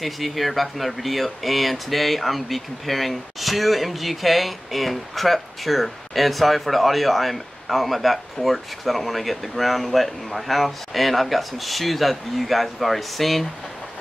Bise HD here, back with another video, and today I'm going to be comparing Shoe MGK and Crep Cure. And sorry for the audio, I'm out on my back porch because I don't want to get the ground wet in my house. And I've got some shoes that you guys have already seen,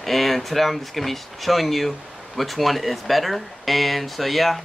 and today I'm just going to be showing you which one is better. And so yeah,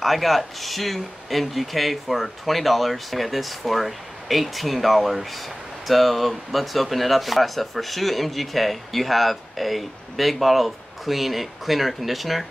I got Shoe MGK for $20, I got this for $18. So let's open it up. So for Shoe MGK, you have a big bottle of clean cleaner conditioner,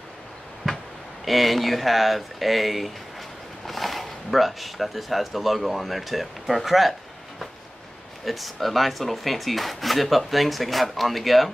and you have a brush that just has the logo on there too. For Crep, it's a nice little fancy zip up thing so you can have it on the go.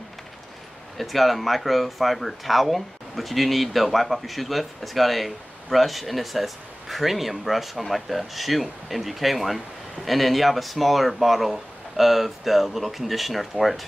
It's got a microfiber towel, which you do need to wipe off your shoes with. It's got a brush and it says premium brush on like the shoe MGK one. And then you have a smaller bottle of the little conditioner for it.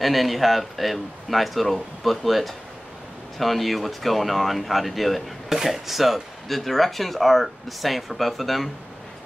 And then you have a nice little booklet telling you what's going on, how to do it. Okay, so the directions are the same for both of them.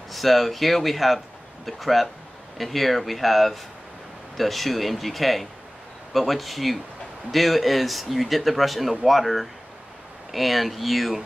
So here we have the Crep, and here we have the shoe MGK. But what you do is you dip the brush in the water, and you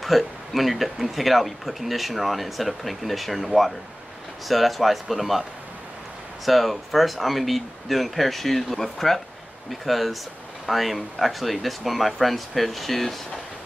put when you when you take it out, you put conditioner on it instead of putting conditioner in the water. So that's why I split them up. So first I'm going to be doing pair of shoes with Crep because I'm actually, this is one of my friend's pair of shoes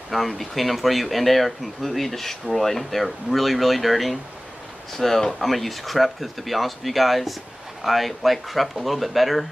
and I'm going to be cleaning them for you and they are completely destroyed. They're really, really dirty. So I'm going to use Crep because to be honest with you guys, I like Crep a little bit better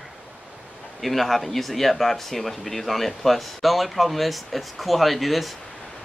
even though I haven't used it yet, but I've seen a bunch of videos on it. Plus, the only problem is, it's cool how they do this,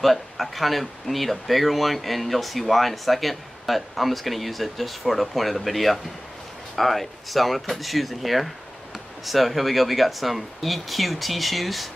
but I kind of need a bigger one, and you'll see why in a second. But I'm just going to use it just for the point of the video. Alright, so I'm going to put the shoes in here. So here we go, we got some EQT shoes.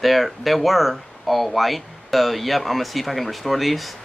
They're, they were all white. So yep, I'm going to see if I can restore these.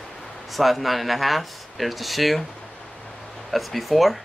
Size 9.5. There's the shoe. That's before.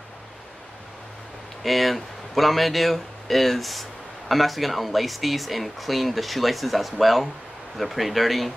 And what I'm going to do is I'm actually going to unlace these and clean the shoelaces as well. They're pretty dirty.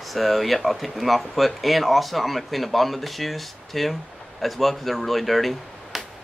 So yep, I'll take them off real quick. And also I'm going to clean the bottom of the shoes too as well because they're really dirty.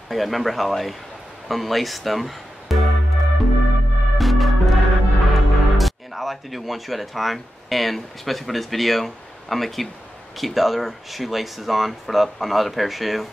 I gotta remember how I unlaced them. And I like to do one shoe at a time. And especially for this video, I'm gonna keep keep the other shoelaces on for the on the other pair of shoe.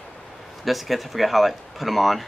Just in case I forget how to like put them on.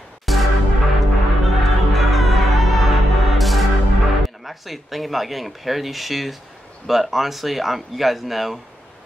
And I'm actually thinking about getting a pair of these shoes, but honestly, I'm you guys know,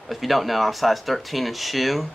if you don't know, I'm size 13 in shoe.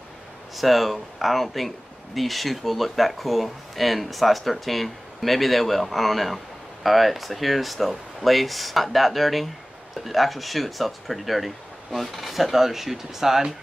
So I don't think these shoes will look that cool in size 13. Maybe they will, I don't know. Alright, so here's the lace. Not that dirty. The actual shoe itself is pretty dirty. We'll set the other shoe to the side.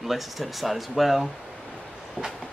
The lace is to the side as well.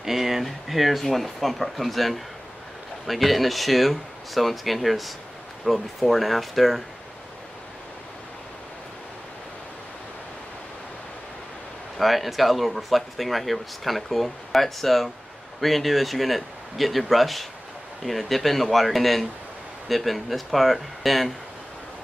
And here's when the fun part comes in. I get it in the shoe. So once again, here's a little before and after. Alright, and it's got a little reflective thing right here, which is kind of cool. Alright, so what you're going to do is you're going to get your brush, you're going to dip in the water, and then dip in this part. Then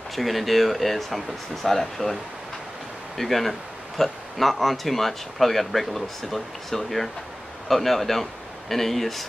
what you're going to do is, I'm going to put this to the side actually. You're going to put, not on too much, I probably got to break a little seal, seal here. Oh, no, I don't. And then you just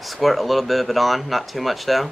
squirt a little bit of it on, not too much though.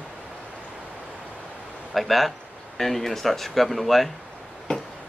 Like that. And you're going to start scrubbing away.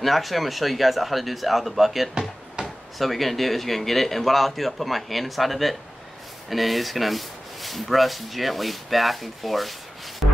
And actually I'm going to show you guys how to do this out of the bucket. So what you're going to do is you're going to get it, and what I like to do, I put my hand inside of it, and then you're just going to brush gently back and forth. As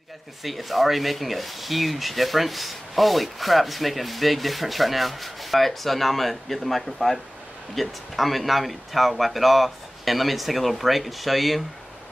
you guys can see, it's already making a huge difference. Holy crap, it's making a big difference right now. Alright, so now I'm going to get the microfiber, get, I'm gonna, now going to get towel, wipe it off, and let me just take a little break and show you.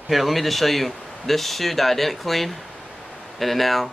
Here, let me just show you this shoe that I didn't clean, and then now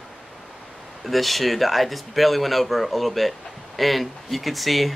this shoe that I just barely went over a little bit. And you can see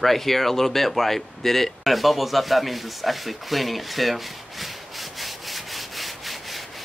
right here a little bit where I did it. When it bubbles up that means it's actually cleaning it too.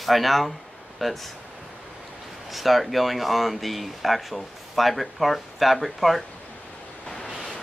Alright now let's start going on the actual fabric part fabric part.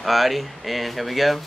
Alrighty and here we go.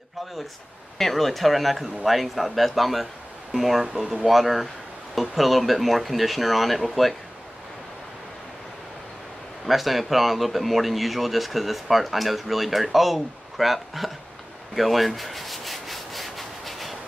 It probably looks can't really tell right now because the lighting's not the best, but I'm to more of the water. We'll put a little bit more conditioner on it real quick. I'm actually going to put on a little bit more than usual just because this part I know is really dirty. Oh, crap. Go in.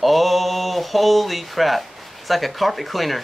Oh, holy crap. It's like a carpet cleaner.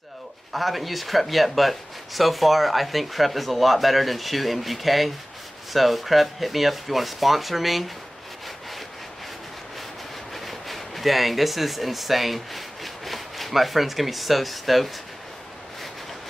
So, I haven't used Crep yet, but so far I think Crep is a lot better than Shoe MGK. So, Crep, hit me up if you want to sponsor me. Dang, this is insane. My friend's gonna be so stoked.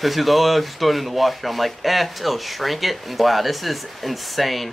Cause he's like, oh, just throw it in the washer. I'm like, eh, it'll shrink it. Wow, this is insane.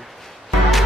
Definitely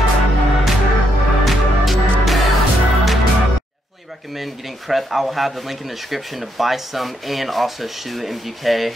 recommend getting Crep. I will have the link in the description to buy some and also shoe MGK.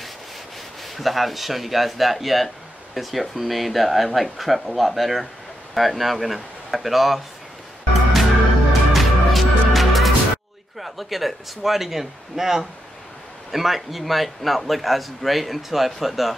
Cause I haven't shown you guys that yet. Just hear from me that I like Crep a lot better. Alright, now I'm gonna wipe it off. Look at it. It's white again. Now, it might you might not look as great until I put the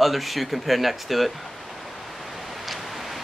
other shoe compared next to it.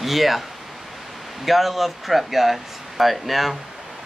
Yeah. Gotta love crap, guys. Alright now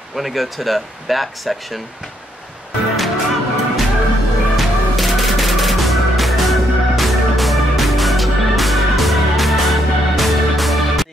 I'm gonna go to the back section.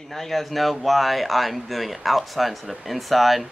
Now you guys know why I'm doing it outside instead of inside.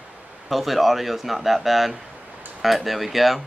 Hopefully the audio is not that bad. Alright, there we go.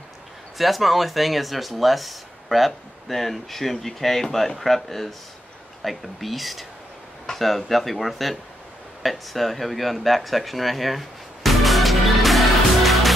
See, that's my only thing is there's less Crep than Shoe MGK, but Crep is like the beast. So definitely worth it. Alright, so here we go in the back section right here.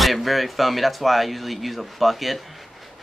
They're very foamy. That's why I usually use a bucket.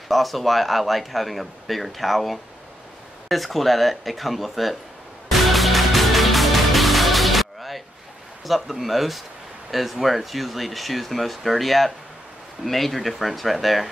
Also why I like having a bigger towel. It's cool that it, it comes with it. Alright. What's up the most is where it's usually the shoes the most dirty at. Major difference right there.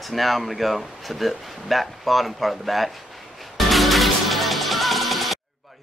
So now I'm to go to the back bottom part of the back. Everybody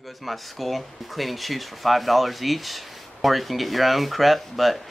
who goes to my school, I'm cleaning shoes for $5 each. Or you can get your own Crep, but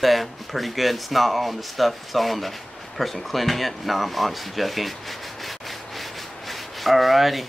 they're pretty good. It's not all on the stuff, it's all on the person cleaning it. No, I'm honestly joking. Alrighty.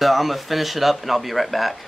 So I'm to finish it up and I'll be right back.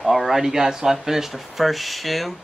Alrighty guys, so I finished the first shoe.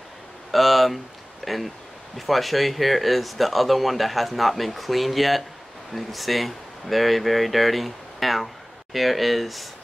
Um, and before I show you here is the other one that has not been cleaned yet. As you can see, very, very dirty. Now, here is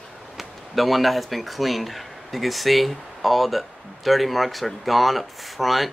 the one that has been cleaned. You can see all the dirty marks are gone up front.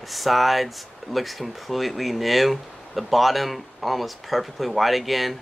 The sides looks completely new. The bottom almost perfectly white again.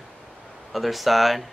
Other side.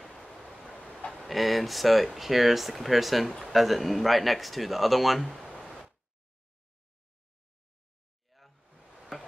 And so here's the comparison as it right next to the other one.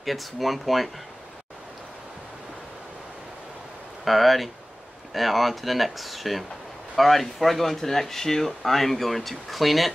Gets one point. Alrighty, And on to the next shoe. Alrighty, before I go into the next shoe, I am going to clean it.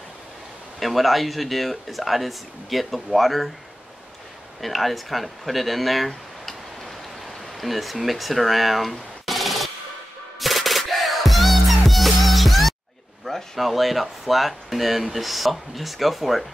And what I usually do is I just get the water and I just kind of put it in there and just mix it around. I get the brush and I'll lay it out flat and then just, just go for it.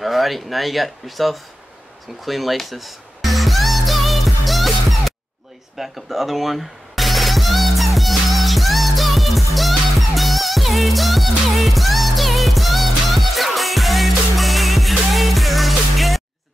Alrighty, now you got yourself some clean laces. Lace back up the other one.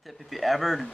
Tip, if you ever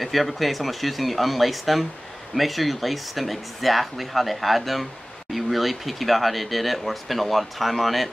if you ever clean someone's shoes and you unlace them, make sure you lace them exactly how they had them. Be really picky about how they did it or spend a lot of time on it.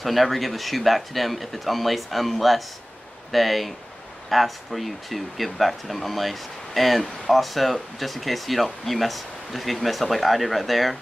So never give a shoe back to them if it's unlaced unless they ask for you to give back to them unlaced. And also, just in case you don't, you mess, just in case you mess up like I did right there,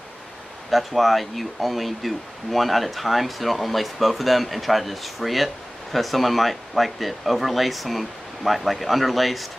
that's why you only do one at a time, so don't unlace both of them and try to just free it. Because someone might like it overlaced, someone might like it underlaced,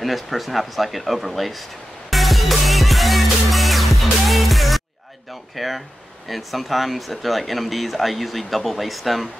and this person happens to like it overlaced. I don't care, and sometimes if they're like NMDs, I usually double lace them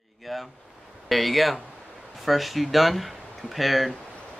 There you go. There you go. First shoe done compared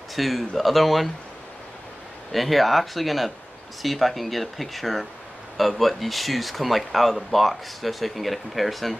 to the other one. And here, I'm actually to see if I can get a picture of what these shoes come like out of the box just so you can get a comparison.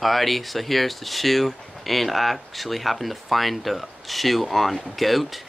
Alrighty, so here's the shoe and I actually happened to find the shoe on GOAT.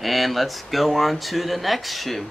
And let's go on to the next shoe.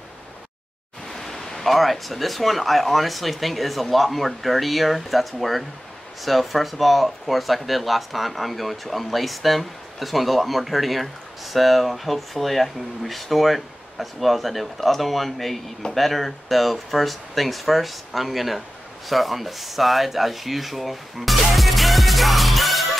Alright, so this one I honestly think is a lot more dirtier, if that's a word. So first of all, of course, like I did last time, I'm going to unlace them. This one's a lot more dirtier. So hopefully I can restore it as well as I did with the other one, maybe even better. So first things first, I'm to start on the sides as usual. Mm.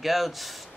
Go.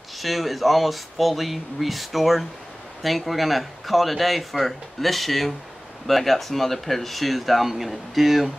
Shoe is almost fully restored. I think we're gonna call it a day for this shoe, but I got some other pairs of shoes that I'm gonna do.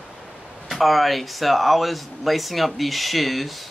Alrighty, so I was lacing up these shoes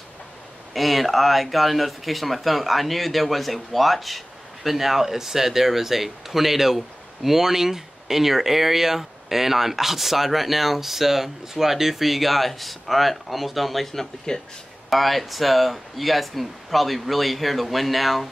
and I got a notification on my phone. I knew there was a watch, but now it said there was a tornado warning in your area and I'm outside right now, so that's what I do for you guys. Alright, almost done lacing up the kicks. Alright, so you guys can probably really hear the wind now,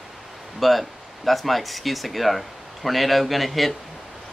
but that's my excuse to get our tornado gonna hit,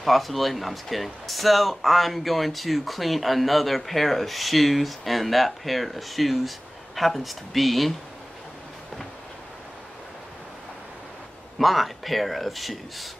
possibly. No, I'm just kidding. So, I'm going to clean another pair of shoes, and that pair of shoes happens to be my pair of shoes.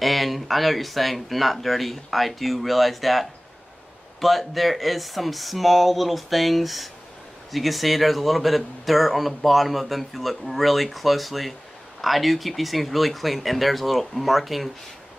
And I know what you're saying, they're not dirty. I do realize that. But there is some small little things as you can see, there's a little bit of dirt on the bottom of them if you look really closely. I do keep these things really clean, and there's a little marking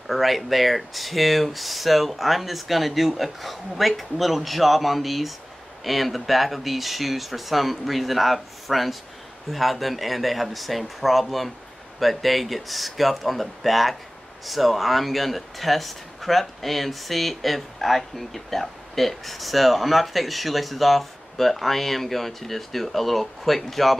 right there too. So I'm just going to do a quick little job on these and the back of these shoes. For some reason, I have friends who have them, and they have the same problem, but they get scuffed on the back. So I'm going to test Crep and see if I can get that fixed. So I'm not going to take the shoelaces off but I am going to just do a little quick job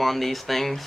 on these things.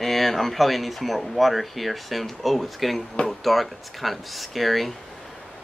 And I'm probably gonna need some more water here soon. Oh it's getting a little dark. It's kind of scary.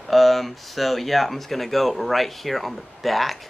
Um, so yeah I'm just gonna go right here on the back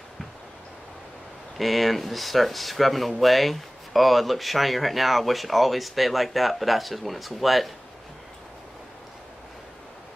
and just start scrubbing away. Oh it looks shiny right now. I wish it always stayed like that but that's just when it's wet.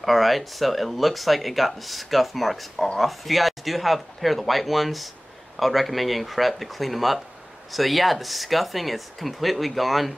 Alright so it looks like it got the scuff marks off. If you guys do have a pair of the white ones I would recommend getting Crep to clean them up. So yeah, the scuffing is completely gone.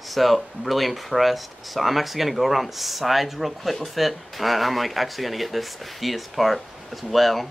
So really impressed. So I'm actually gonna go around the sides real quick with it. Alright, I'm like actually gonna get this Adidas part as well.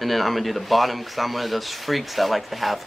And then I'm gonna do the bottom because I'm one of those freaks that like to have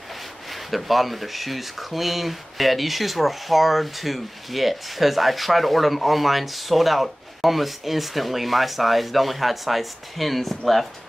their bottom of their shoes clean. Yeah, these shoes were hard to get because I tried to order them online, sold out almost instantly my size. They only had size 10s left.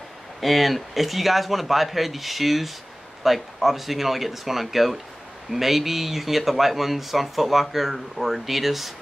And if you guys want to buy a pair of these shoes, like obviously you can only get this one on GOAT. Maybe you can get the white ones on Foot Locker or Adidas.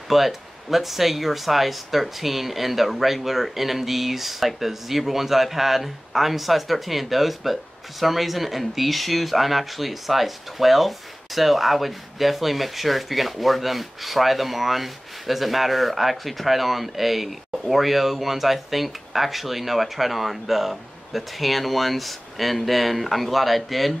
But let's say you're size 13 in the regular NMDs, like the zebra ones I've had. I'm size 13 in those, but for some reason in these shoes, I'm actually size 12. So I would definitely make sure if you're going to order them, try them on. Doesn't matter. I actually tried on a Oreo ones, I think. Actually, no, I tried on the the tan ones. And then I'm glad I did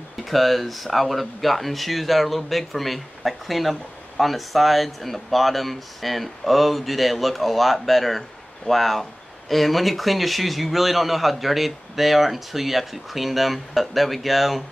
because I would have gotten shoes that are a little big for me. I cleaned up on the sides and the bottoms. And oh, do they look a lot better. Wow. And when you clean your shoes, you really don't know how dirty they are until you actually clean them. But there we go.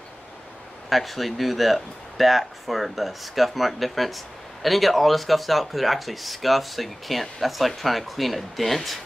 Actually do the back for the scuff mark difference. I didn't get all the scuffs out because they're actually scuffs, so you can't, that's like trying to clean a dent.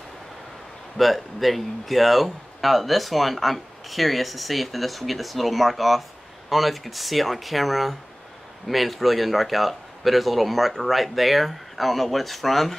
But there you go. Now this one, I'm curious to see if this will get this little mark off. I don't know if you can see it on camera. Man, it's really getting dark out. But there's a little mark right there. I don't know what it's from,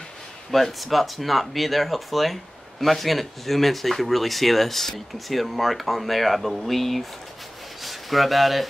but it's about to not be there, hopefully. I'm actually going to zoom in so you can really see this. You can see the mark on there, I believe. Scrub at it.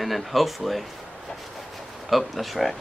And then hopefully Oh, that's right.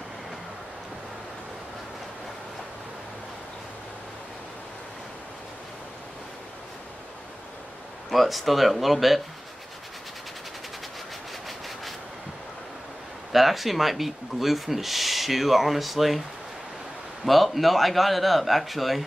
Well, it's still there a little bit. That actually might be glue from the shoe, honestly. Well, no, I got it up, actually.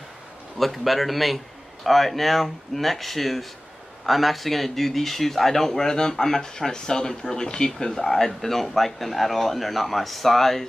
Looked better to me. Alright, now, next shoes. I'm actually going to do these shoes. I don't wear them. I'm actually trying to sell them for really cheap because I don't like them at all and they're not my size.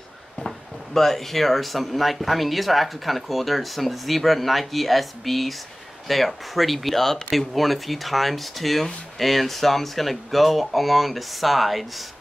But here are some Nike. I mean, these are actually kind of cool. There's some Zebra Nike SBs. They are pretty beat up. They've worn a few times too. And so I'm just going to go along the sides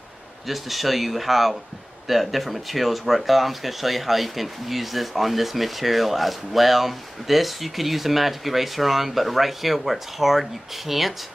just to show you how the different materials work. So I'm just going to show you how you can use this on this material as well. This you could use a magic eraser on, but right here where it's hard, you can't.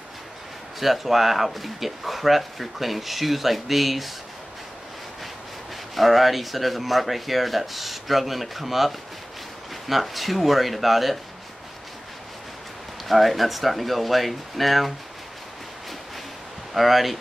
So that's why I would get Crep for cleaning shoes like these. Alrighty, so there's a mark right here that's struggling to come up. Not too worried about it. Alright, that's starting to go away now. Alrighty.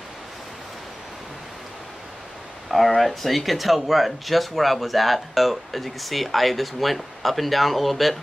Alright, so you can tell where just where I was at. So, as you can see, I just went up and down a little bit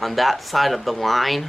on that side of the line.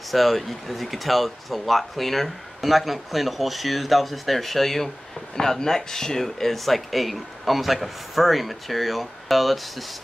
So, you, as you can tell, it's a lot cleaner. I'm not to clean the whole shoes. That was just there to show you. And now the next shoe is like a, almost like a furry material. So let's just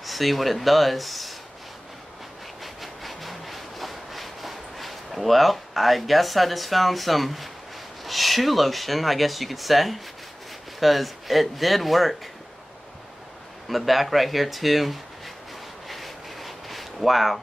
see what it does. Well, I guess I just found some shoe lotion, I guess you could say. Because it did work. On the back right here too. Wow.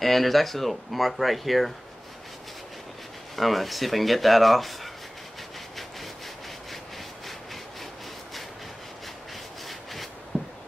And there's actually a little mark right here. I'm to see if I can get that off.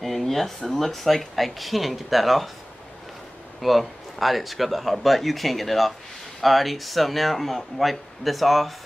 And yes, it looks like I can get that off. Well, I didn't scrub that hard, but you can get it off. Alrighty, so now I'm to wipe this off.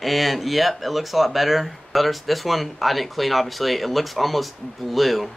And yep, it looks a lot better. Others, this one I didn't clean obviously. It looks almost blue.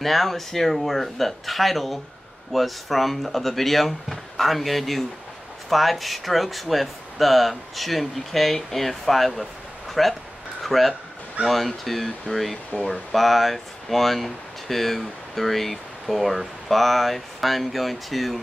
Now is here where the title was from of the video. I'm to do five strokes with the Shoe MGK and five with Crep. Crep. One, two, three, four, five. One, two, three, four, five. I'm going to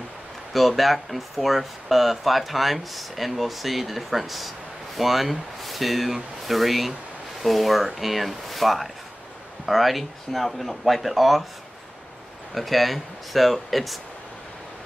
go back and forth uh, five times and we'll see the difference. One, two, three, four, and five. Alrighty, so now we're to wipe it off. Okay, so it's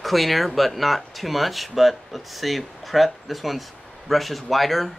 cleaner, but not too much. But let's see, Crep. This one's brush is wider,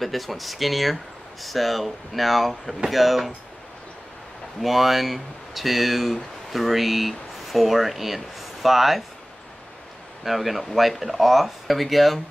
but this one's skinnier. So now here we go. One, two, three, four, and five. Now we're gonna wipe it off. There we go.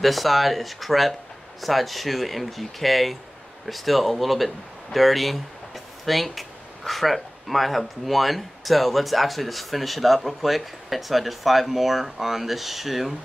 This side is Crep. Side shoe MGK. They're still a little bit dirty. I think Crep might have won. So let's actually just finish it up real quick. Right, so I did five more on this shoe.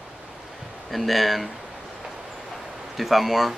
And then do five more.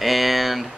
And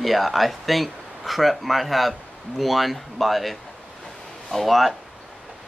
yeah, I think Crep might have won by a lot.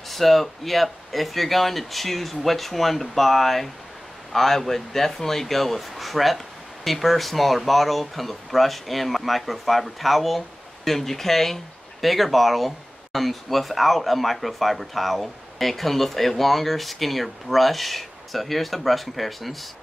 So, yep, if you're going to choose which one to buy, I would definitely go with Crep. Cheaper, smaller bottle, comes with brush and microfiber towel. MGK, bigger bottle, comes without a microfiber towel. And comes with a longer, skinnier brush. So here's the brush comparisons.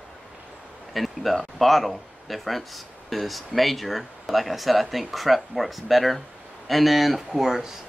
And the bottle difference is major. Like I said, I think Crep works better. And then, of course,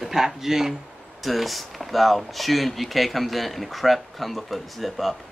the packaging. This is the Shoe MGK comes in and the Crep comes with a zip up.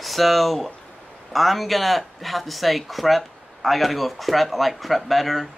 So I'm gonna have to say Crep. I gotta go with Crep. I like Crep better.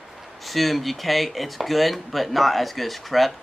Shoe MGK, it's good, but not as good as Crep.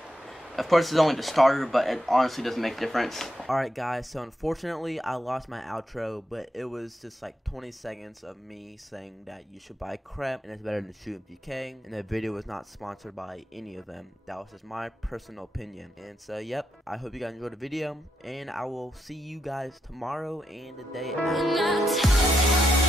Of course, it's only the starter, but it honestly doesn't make a difference. Alright, guys, so unfortunately, I lost my outro, but it was just like 20 seconds of me saying that you should buy Crep, and it's better than Shoe MGK, and the video was not sponsored by any of them. That was just my personal opinion. And so, yep, I hope you guys enjoyed the video, and I will see you guys tomorrow and the day after.